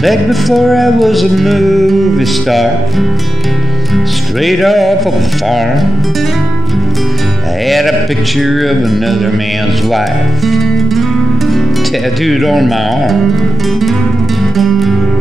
Back before I was a movie star, straight off of a farm, I had a picture of another man's wife tattooed on my arm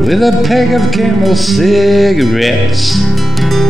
with a pack of Camel cigarettes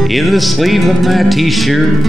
in the sleeve of my t-shirt.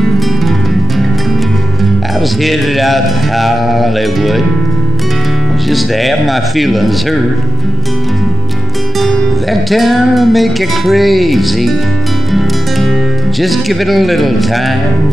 I was headed out to Hollywood just to have my feelings hurt. That town will make you crazy. Just give it a little time.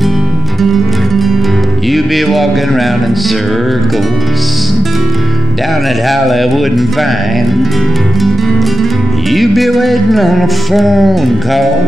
You'll be walking around in circles down at Hollywood and Vine. You'll be waiting on a phone call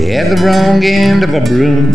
at the wrong end of a broom.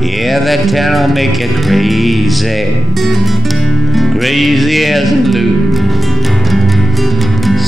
Yeah, that town will make you crazy, crazy as a loon.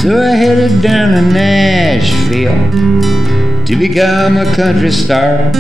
So I headed down to Nashville to become a country star.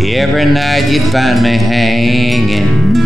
Every night you'd find me hanging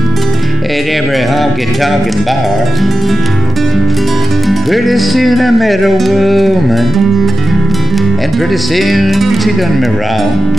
at every honky tonkin' bar. Pretty soon I met a woman, and pretty soon she done me wrong.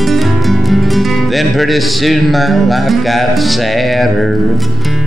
Then pretty soon my life got sadder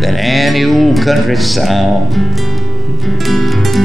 than any old country song.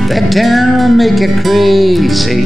That town will make you crazy.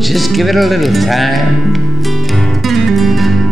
Just give it a little time.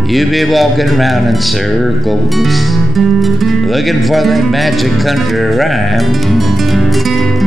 You'll be walking around in circles, looking for that magic country rhyme.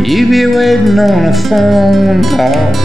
You'll be waiting on a phone call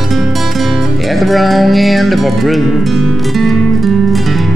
at the wrong end of a broom.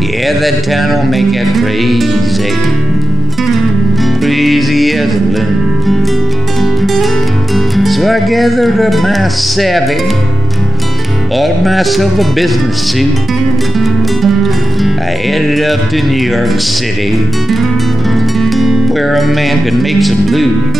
Yeah, that town will make you crazy, crazy as a loon. So I gathered up my savvy, bought myself a business suit. I headed up to New York City, where a man could make some loot.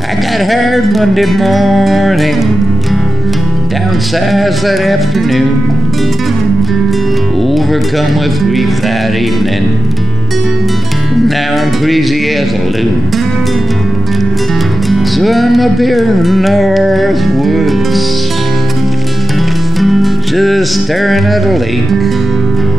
I got hired Monday morning, downsized that afternoon, overcome with grief that evening. Now I'm crazy as a loon. I'm up here in the North Woods, just staring at a lake,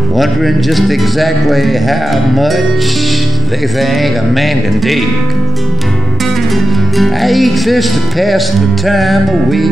wondering just exactly how much they think a man can take. I eat fish to pass the time away,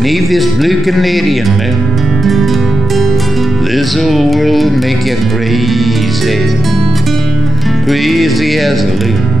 neath this blue Canadian moon. This old world make you crazy, crazy as a loon.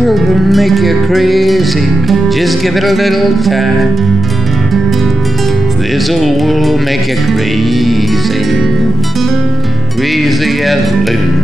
World will make you crazy. Just give it a little time. This old world will make you crazy, crazy as a loon.